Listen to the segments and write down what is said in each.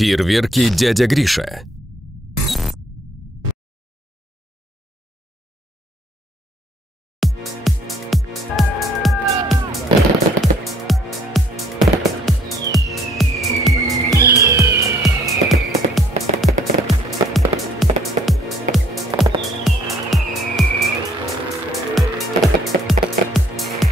Фейерверки дядя Гриша.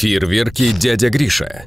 Фейерверки дядя Гриша.